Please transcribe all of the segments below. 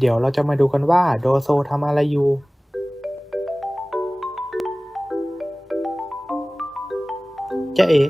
เดี๋ยวเราจะมาดูกันว่าโดโซทำอะไรอยู่เจ๊เอ๋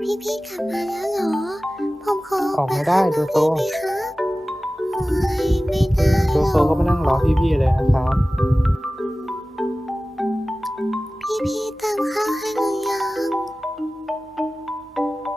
พี่พี่ๆกลับมาแล้วเหรอ ผมขอออกไม่ได้ปข้างนโดโซได้ไหมคะโอ้ยไม่ได้โดโซก็มานั่งรอพี่ๆเลยนะครับ พี่พี่ๆเติมข้าวให้หรือยัง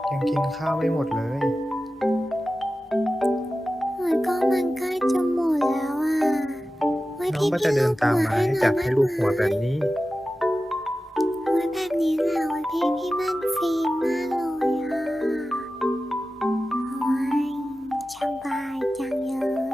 ยังกินข้าวไม่หมดเลยเหมือน ก็มันใกล้จะหมดแล้วอะไว้น้องพี่ก็ๆจะเดินตามมาให้จับให้ลูกหัวแบบนี้ ไว้แบบนี้แหละไว้พี่พี่ๆมันฟีนมากเลยอะโอ้ยสบายจังเล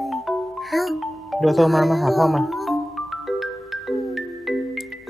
ยเอ้า โดโซมามาหาพ่อมา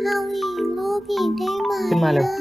เราอีกรูปอีกได้ไหมขึ้นมาเร็ว อะ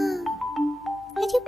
ไอ้ที่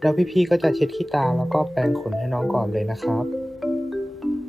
แล้วพี่ๆก็จะเช็ดขี้ตาแล้วก็แปรงขนให้น้องก่อนเลยนะครับเพ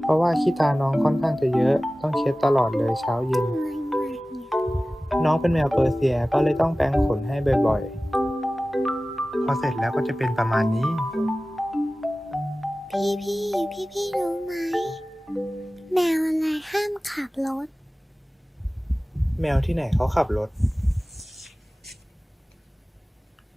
ราะว่าขี้ตาน้องค่อนข้างจะเยอะ ต้องเช็ดตลอดเลยเช้าเย็น น้องเป็นแมวเปอร์เซียก็เลยต้องแปรงขนให้บ่อยๆ พอเสร็จแล้วก็จะเป็นประมาณนี้ พี่พี่พี่พี่ๆรู้ไหม แมวอะไรห้ามขับรถ แมวที่ไหนเขาขับรถ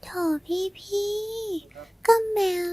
โถพี่พี่ๆก็แมว